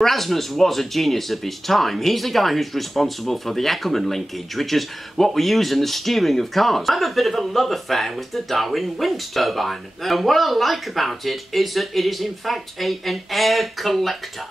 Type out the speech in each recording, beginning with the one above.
Erasmus was a genius of his time. He's the guy who's responsible for the Ackermann linkage, which is what we use in the steering of cars. I'm a bit of a love affair with the Darwin wind turbine. And what I like about it is that it is in fact a, an air collector.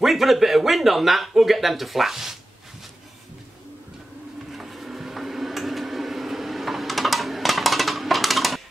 We put a bit of wind on that, we'll get them to flap.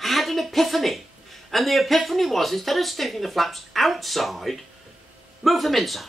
I had an epiphany. And the epiphany was, instead of sticking the flaps outside, move them inside.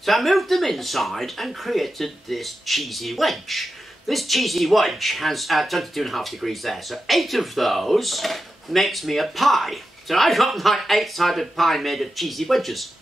So I moved them inside and created this cheesy wedge. This cheesy wedge has uh, 22 and a half degrees there, so eight of those makes me a pie. So I've got my eight-sided pie made of cheesy wedges.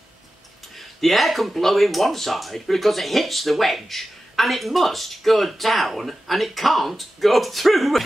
The air can blow in one side because it hits the wedge and it must go down and it can't go through.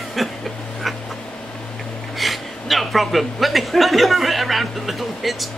no problem. Let me, let me move it around a little bit.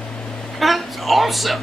That's awesome.